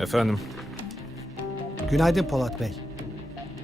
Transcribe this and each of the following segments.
Efendim, Günaydın Polat Bey.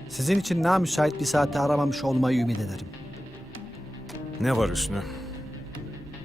Sizin için daha müsait bir saatte aramamış olmayı ümit ederim. ne var üstüne?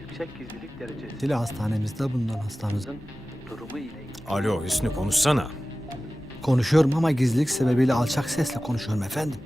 Yüksek gizlilik derecesi Dili hastanemizde bulunan hastamızın durumu ile ilgili Alo Hüsnü konuşsana. Konuşuyorum ama gizlilik sebebiyle alçak sesle konuşuyorum efendim.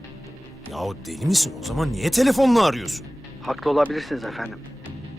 Yahu deli misin o zaman niye telefonla arıyorsun? Haklı olabilirsiniz efendim.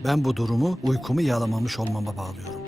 Ben bu durumu uykumu yalamamış olmama bağlıyorum.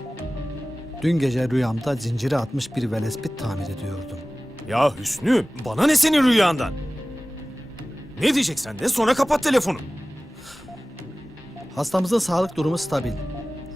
Dün gece rüyamda zincire atmış bir velespit tamir ediyordum. Ya Hüsnü bana ne senin rüyandan? Ne diyeceksen de sonra kapat telefonu. Hastamızın sağlık durumu stabil.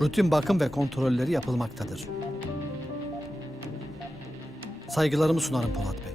Rutin bakım ve kontrolleri yapılmaktadır. Saygılarımı sunarım Polat Bey.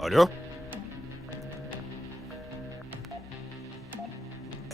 Alo?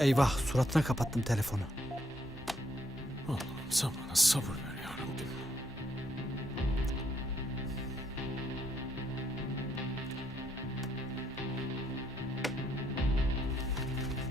Eyvah suratına kapattım telefonu. Allah'ım sen bana sabır ver.